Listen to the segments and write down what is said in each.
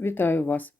Вітаю вас.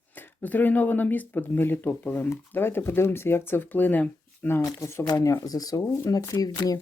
Зруйновано міст під Мелітополем. Давайте подивимося, як це вплине на просування ЗСУ на півдні.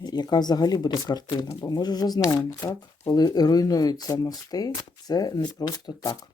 Яка взагалі буде картина? Бо ми ж вже знаємо, так? Коли руйнуються мости, це не просто так.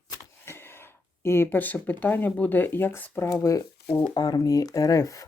І перше питання буде: як справи у армії РФ,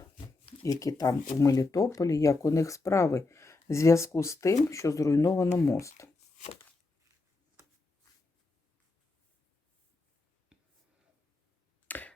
які там в Мелітополі, як у них справи в зв'язку з тим, що зруйновано мост?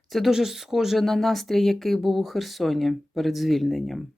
Це дуже схоже на настрій, який був у Херсоні перед звільненням.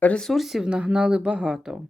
Ресурсів нагнали багато,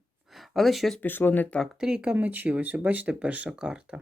але щось пішло не так. Трійка мечів, ось, бачите, перша карта.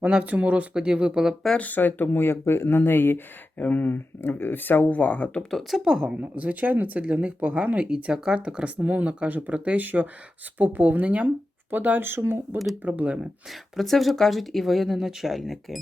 Вона в цьому розкладі випала перша, тому якби на неї ем, вся увага. Тобто це погано. Звичайно, це для них погано, і ця карта красномовно каже про те, що з поповненням в подальшому будуть проблеми. Про це вже кажуть і воєнноначальники.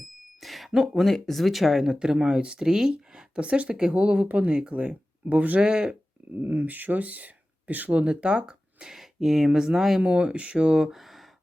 Ну, вони, звичайно, тримають стрій, та все ж таки голови поникли, бо вже щось пішло не так. І ми знаємо, що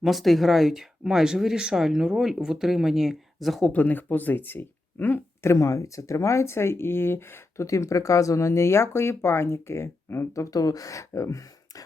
мости грають майже вирішальну роль в утриманні захоплених позицій. Ну, тримаються, тримаються, і тут їм приказано ніякої паніки. Ну, Тобто ем,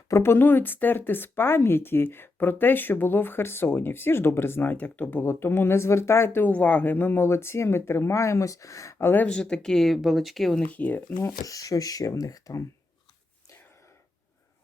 пропонують стерти з пам'яті про те, що було в Херсоні. Всі ж добре знають, як то було. Тому не звертайте уваги. Ми молодці, ми тримаємось, але вже такі балачки у них є. Ну, що ще в них там?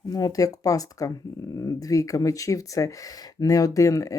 Ну, от як пастка, двійка мечів, це не один е,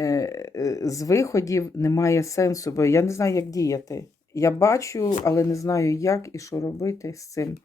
е, з виходів, немає сенсу, бо я не знаю, як діяти. Я бачу, але не знаю, як і що робити з цим.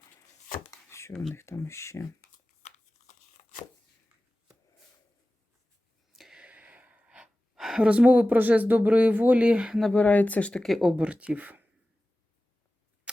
Що в них там ще? Розмови про жест доброї волі набирають все ж таки обертів.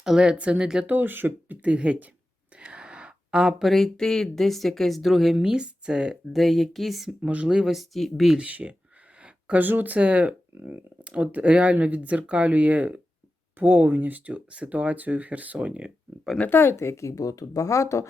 Але це не для того, щоб піти геть, а перейти десь в якесь друге місце, де якісь можливості більші. Кажу, це от реально віддзеркалює повністю ситуацію в Херсоні. Пам'ятаєте, яких було тут багато?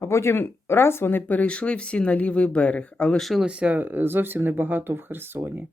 А потім раз вони перейшли всі на лівий берег, а лишилося е, зовсім небагато в Херсоні.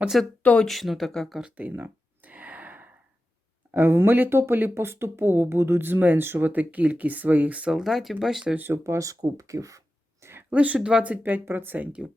Оце точно така картина. Е, В Мелітополі поступово будуть зменшувати кількість своїх солдатів. Бачите, ось паш кубків. Лишуть 25%.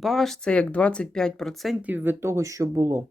Баш це як 25% від того, що було.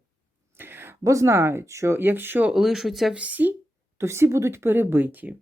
Бо знають, що якщо лишаться всі, то всі будуть перебиті.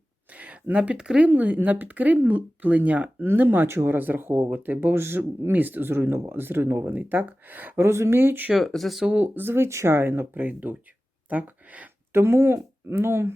На підкріплення, на підкріплення нема чого розраховувати, бо ж міст зруйнований. Так? Розуміють, що ЗСУ звичайно прийдуть. Так? Тому ну,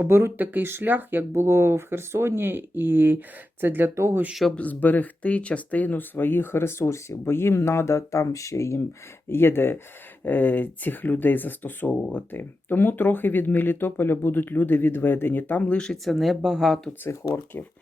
оберуть такий шлях, як було в Херсоні, і це для того, щоб зберегти частину своїх ресурсів, бо їм треба там ще їм є де е, цих людей застосовувати. Тому трохи від Мелітополя будуть люди відведені. Там лишиться небагато цих орків.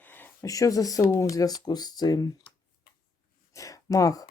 Що ЗСУ у зв'язку з цим? Мах.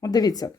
От дивіться,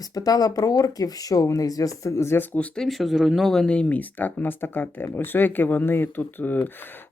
спитала про орків, що в них в зв'язку з тим, що зруйнований міст. Так, у нас така тема. Ось яке вони тут е,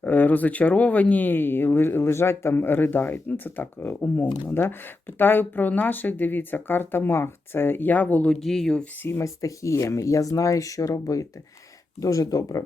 е, розочаровані, лежать там, ридають. Ну, це так е, умовно. Да? Питаю про наших, дивіться, карта Мах. Це я володію всіма стихіями, я знаю, що робити. Дуже добре.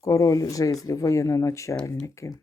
Король жезлів, воєнноначальники.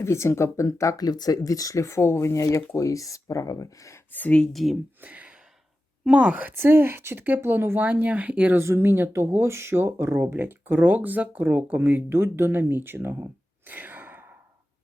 Вісімка пентаклів це відшліфовування якоїсь справи, свій дім. Мах це чітке планування і розуміння того, що роблять. Крок за кроком йдуть до наміченого.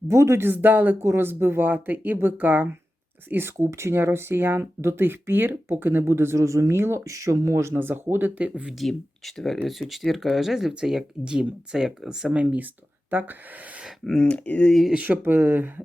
Будуть здалеку розбивати і бика, і скупчення росіян до тих пір, поки не буде зрозуміло, що можна заходити в дім. Четвірка жезлів це як дім, це як саме місто. Так? Щоб е,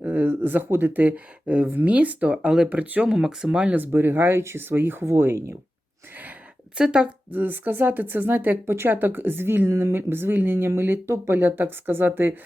е, заходити е, в місто, але при цьому максимально зберігаючи своїх воїнів. Це так сказати, це знаєте, як початок звільнення, звільнення Мелітополя, так сказати,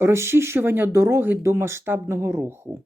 розчищування дороги до масштабного руху.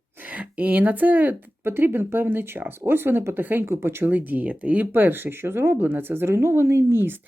І на це потрібен певний час. Ось вони потихеньку почали діяти. І перше, що зроблено, це зруйнований міст.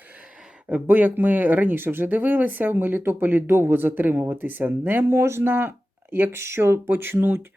Бо, як ми раніше вже дивилися, в Мелітополі довго затримуватися не можна, якщо почнуть.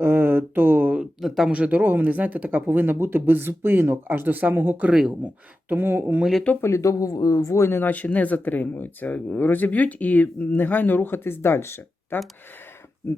е, то там уже дорога, вони знаєте, така повинна бути без зупинок аж до самого Криму. Тому у Мелітополі довго е, воїни наче не затримуються. Розіб'ють і негайно рухатись далі. Так?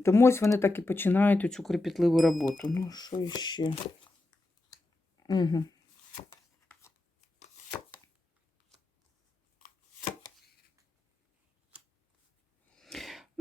Тому ось вони так і починають цю кропітливу роботу. Ну, що ще? Угу.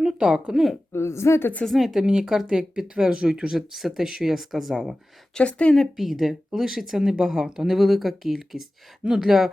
Ну так, ну, знаєте, це, знаєте, мені карти як підтверджують уже все те, що я сказала. Частина піде, лишиться небагато, невелика кількість. Ну, для,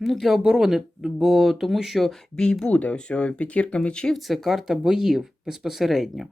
ну, для оборони, бо тому що бій буде. Ось п'ятірка мечів це карта боїв безпосередньо.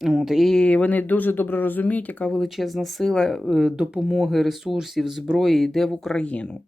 От, і вони дуже добре розуміють, яка величезна сила е, допомоги, ресурсів, зброї йде в Україну.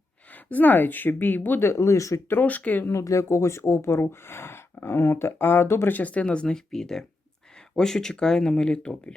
Знають, що бій буде, лишуть трошки ну, для якогось опору. От, а добра частина з них піде. Ось що чекає на Мелітопіль.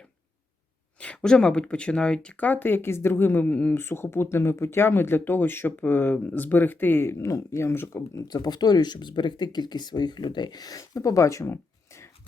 Уже, мабуть, починають тікати якісь другими сухопутними путями для того, щоб е, зберегти, ну, я вам вже це повторюю, щоб зберегти кількість своїх людей. Ну, побачимо.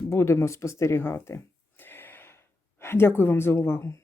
Будемо спостерігати. Дякую вам за увагу.